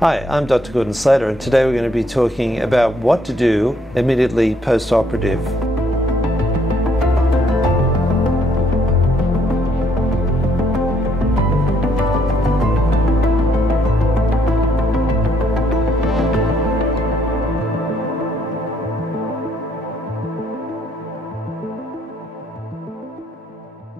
Hi, I'm Dr. Gordon Slater, and today we're going to be talking about what to do immediately post operative.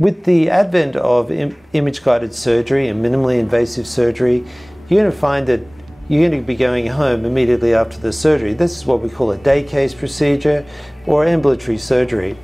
With the advent of Im image guided surgery and minimally invasive surgery, you're going to find that you're going to be going home immediately after the surgery. This is what we call a day case procedure or ambulatory surgery.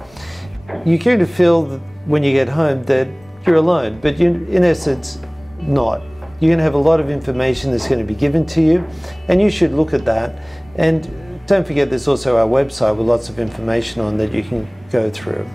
You're going to feel when you get home that you're alone, but you, in essence, not. You're going to have a lot of information that's going to be given to you, and you should look at that. And don't forget, there's also our website with lots of information on that you can go through.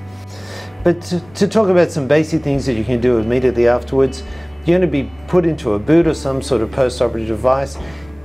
But to, to, talk about some basic things that you can do immediately afterwards, you're going to be put into a boot or some sort of post-operative device.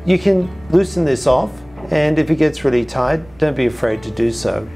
You can loosen this off and if it gets really tight, don't be afraid to do so.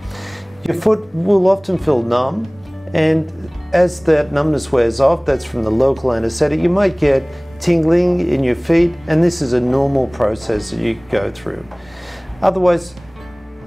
Your foot will often feel numb and as that numbness wears off, that's from the local anesthetic, you might get tingling in your feet and this is a normal process that you go through. Otherwise,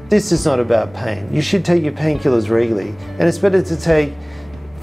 this is not about pain. You should take your painkillers regularly, and it's better to take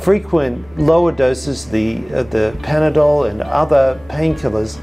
frequent lower doses, the, uh, the Panadol and other painkillers,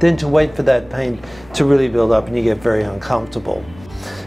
than to wait for that pain to really build up and you get very uncomfortable.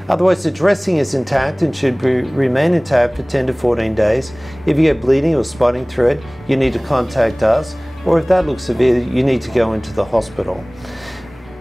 Otherwise, the dressing is intact and should be, remain intact for 10 to 14 days. If you get bleeding or spotting through it, you need to contact us, or if that looks severe, you need to go into the hospital.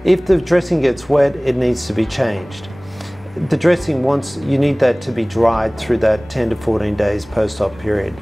If the dressing gets wet, it needs to be changed the dressing once you need that to be dried through that 10 to 14 days post-op period.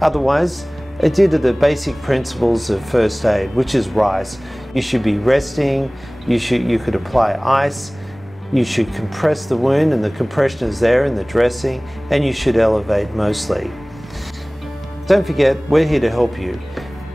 Otherwise, adhere to the basic principles of first aid, which is RICE. You should be resting, you, should, you could apply ice, you should compress the wound and the compression is there in the dressing, and you should elevate mostly. Don't forget, we're here to help you.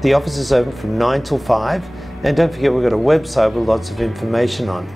The office is open from 9 till 5, and don't forget we've got a website with lots of information on.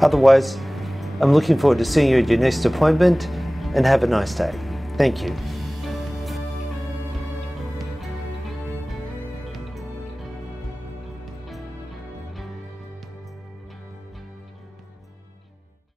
Otherwise, I'm looking forward to seeing you at your next appointment and have a nice day. Thank you.